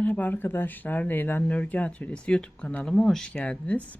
Merhaba arkadaşlar, Leyla Örgü Atölyesi YouTube kanalıma hoş geldiniz.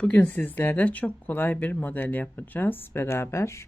Bugün sizlerle çok kolay bir model yapacağız beraber.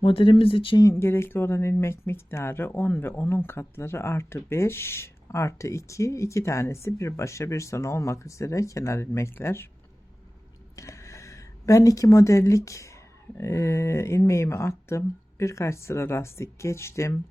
Modelimiz için gerekli olan ilmek miktarı 10 ve 10'un katları artı 5 artı 2, 2 tanesi bir başa bir sona olmak üzere kenar ilmekler. Ben iki modellik e, ilmeğimi attım. Birkaç sıra lastik geçtim.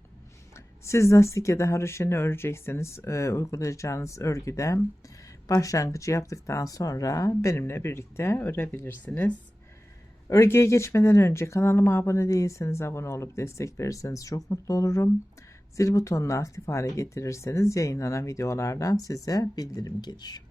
Siz lastik ya haroşeni örecekseniz e, uygulayacağınız örgüden başlangıcı yaptıktan sonra benimle birlikte örebilirsiniz. Örgüye geçmeden önce kanalıma abone değilseniz abone olup destek verirseniz çok mutlu olurum. Zil butonunu aktif hale getirirseniz yayınlanan videolardan size bildirim gelir.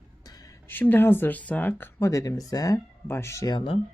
Şimdi hazırsak modelimize başlayalım.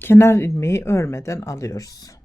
Kenar ilmeği örmeden alıyoruz.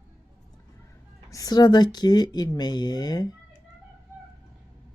Sıradaki ilmeği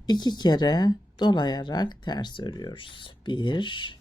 iki kere dolayarak ters örüyoruz. Bir,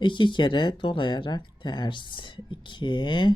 iki kere dolayarak ters. iki,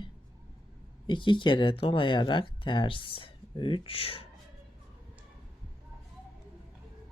iki kere dolayarak ters. Üç,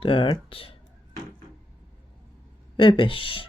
dört ve beş.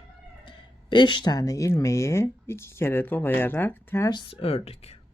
Beş tane ilmeği iki kere dolayarak ters ördük.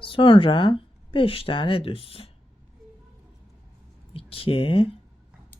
Sonra 5 tane düz. 2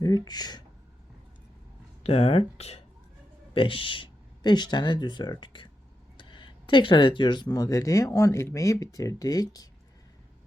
3 4 5 5 tane düz ördük. Tekrar ediyoruz modeli. 10 ilmeği bitirdik.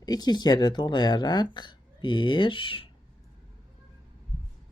2 kere dolayarak 1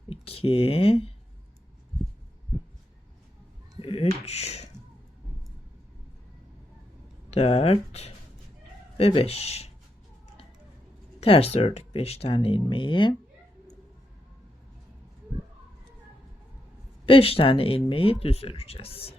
2 3 4 ve 5 ters ördük 5 tane ilmeği 5 tane ilmeği düz öreceğiz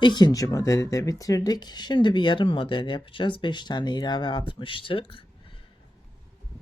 İkinci modeli de bitirdik. Şimdi bir yarım model yapacağız. 5 tane ilave atmıştık.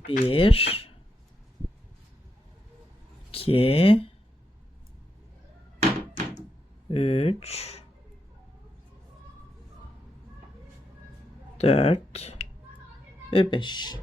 1 2 3 4 ve 5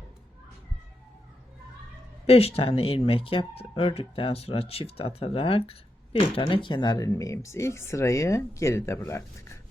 5 tane ilmek yaptık ördükten sonra çift atarak bir tane kenar ilmeğimiz ilk sırayı geride bıraktık.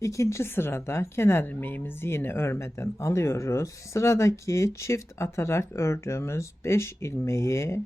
İkinci sırada kenar ilmeğimizi yine örmeden alıyoruz. Sıradaki çift atarak ördüğümüz 5 ilmeği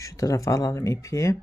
şu tarafa alalım ipi.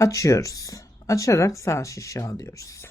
Açıyoruz. Açarak sağ şişe alıyoruz.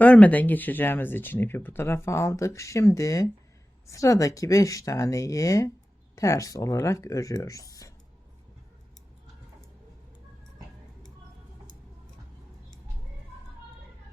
Örmeden geçeceğimiz için ipi bu tarafa aldık. Şimdi sıradaki 5 taneyi ters olarak örüyoruz.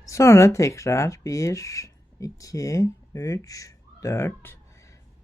Sonra tekrar 1 2 3 4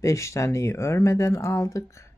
5 taneyi örmeden aldık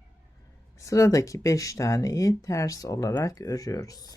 Sıradaki 5 taneyi ters olarak örüyoruz.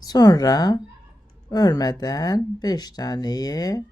Sonra örmeden 5 taneyi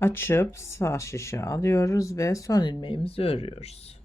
açıp sağ şişe alıyoruz ve son ilmeğimizi örüyoruz.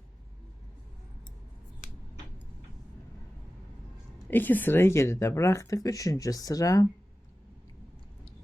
İki sırayı geride bıraktık. Üçüncü sıra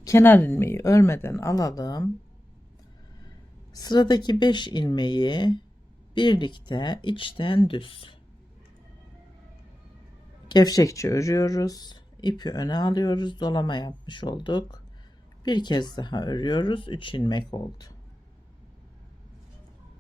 kenar ilmeği örmeden alalım. Sıradaki 5 ilmeği birlikte içten düz. Gevşekçe örüyoruz. ipi öne alıyoruz. Dolama yapmış olduk. Bir kez daha örüyoruz. 3 ilmek oldu.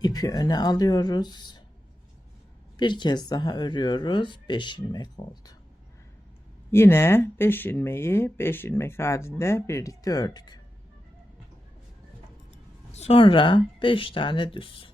ipi öne alıyoruz. Bir kez daha örüyoruz. 5 ilmek oldu. Yine 5 ilmeği 5 ilmek halinde birlikte ördük. Sonra 5 tane düz.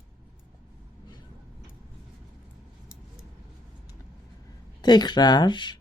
Tekrar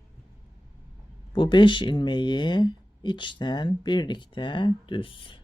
bu 5 ilmeği içten birlikte düz.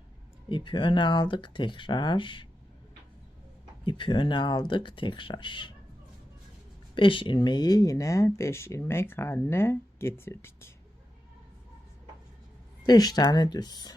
ipi öne aldık tekrar. ipi öne aldık tekrar. 5 ilmeği yine 5 ilmek haline getirdik. 5 tane düz.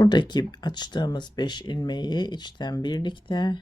Buradaki açtığımız 5 ilmeği içten birlikte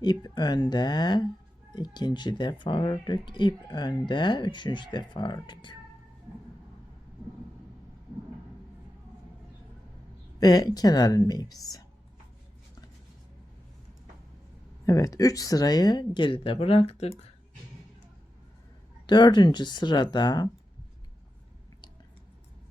ip önde ikinci defa ördük ip önde üçüncü defa ördük. Ve kenar ilmeğimiz. Evet 3 sırayı geride bıraktık. Dördüncü sırada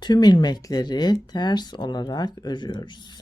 tüm ilmekleri ters olarak örüyoruz.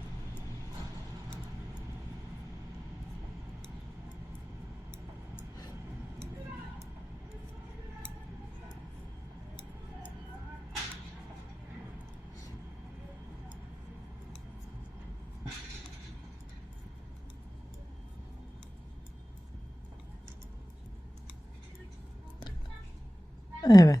Evet.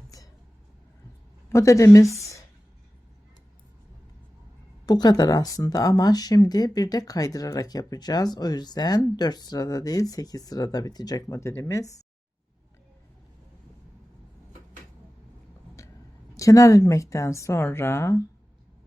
Modelimiz bu kadar aslında ama şimdi bir de kaydırarak yapacağız. O yüzden 4 sırada değil 8 sırada bitecek modelimiz. Kenar ilmekten sonra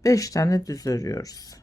5 tane düz örüyoruz.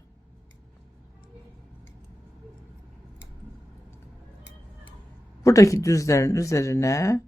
Buradaki düzlerin üzerine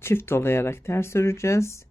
çift dolayarak ters öreceğiz.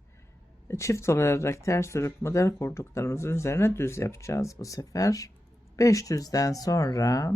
Çift dolayarak ters örüp model kurduklarımızın üzerine düz yapacağız bu sefer. 5 düzden sonra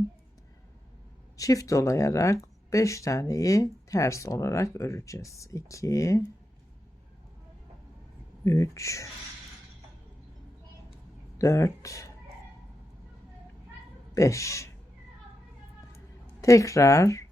çift dolayarak 5 taneyi ters olarak öreceğiz. 2 3 4 5 tekrar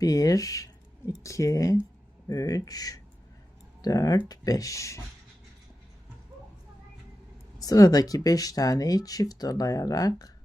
1 2 3 4 5 sıradaki 5 taneyi çift dolayarak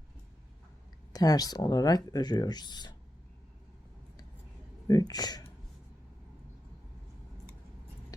ters olarak örüyoruz. 3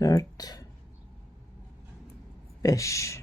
4 5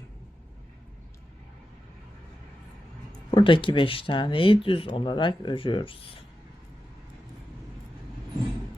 buradaki 5 taneyi düz olarak örüyoruz.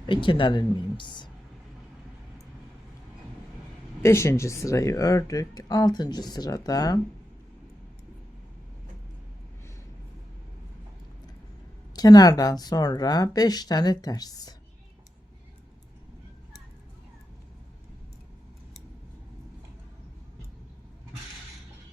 Ve kenar ilmeğimiz 5. sırayı ördük. 6. sırada kenardan sonra 5 tane ters.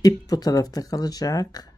İp bu tarafta kalacak.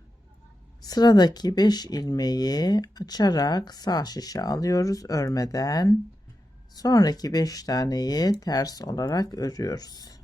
Sıradaki 5 ilmeği açarak sağ şişe alıyoruz örmeden. Sonraki 5 taneyi ters olarak örüyoruz.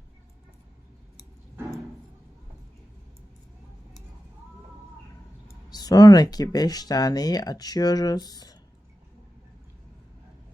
Sonraki 5 taneyi açıyoruz.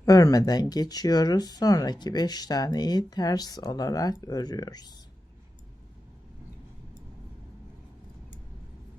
Örmeden geçiyoruz. Sonraki 5 taneyi ters olarak örüyoruz.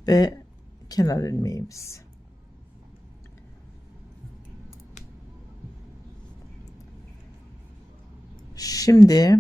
Ve kenar ilmeğimiz. Şimdi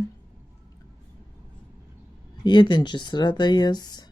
7. sıradayız.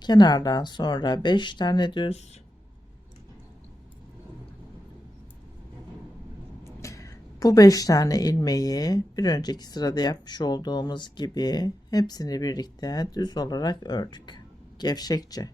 Kenardan sonra 5 tane düz. Bu 5 tane ilmeği bir önceki sırada yapmış olduğumuz gibi hepsini birlikte düz olarak ördük. Gevşekçe.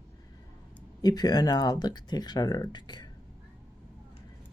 İpi öne aldık, tekrar ördük.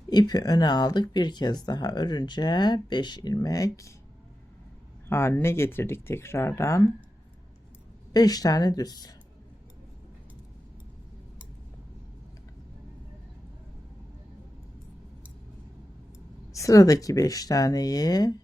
İpi öne aldık, bir kez daha örünce 5 ilmek haline getirdik tekrardan. 5 tane düz. Sıradaki 5 taneyi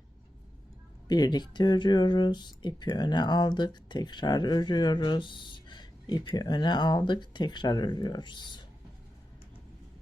birlikte örüyoruz. İpi öne aldık, tekrar örüyoruz. İpi öne aldık, tekrar örüyoruz.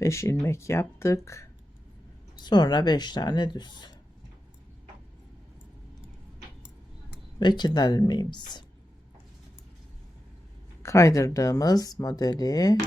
5 ilmek yaptık. Sonra 5 tane düz. Ve kenar ilmeğimiz kaydırdığımız modeli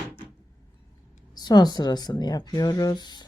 son sırasını yapıyoruz.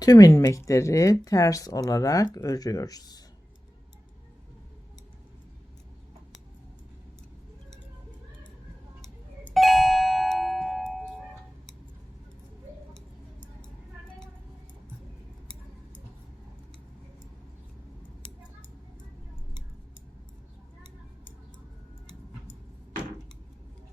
Tüm ilmekleri ters olarak örüyoruz.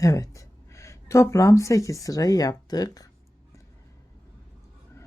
Evet. Toplam 8 sırayı yaptık.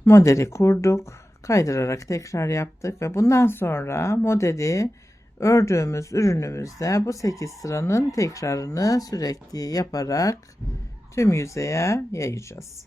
Modeli kurduk. Kaydırarak tekrar yaptık ve bundan sonra modeli ördüğümüz ürünümüzde bu 8 sıranın tekrarını sürekli yaparak tüm yüzeye yayacağız.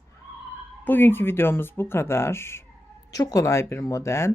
Bugünkü videomuz bu kadar. Çok kolay bir model.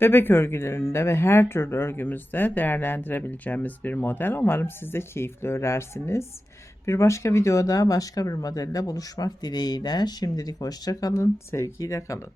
Bebek örgülerinde ve her türlü örgümüzde değerlendirebileceğimiz bir model. Umarım siz de keyifli örersiniz. Bir başka videoda başka bir modelle buluşmak dileğiyle. Şimdilik hoşça kalın, sevgiyle kalın.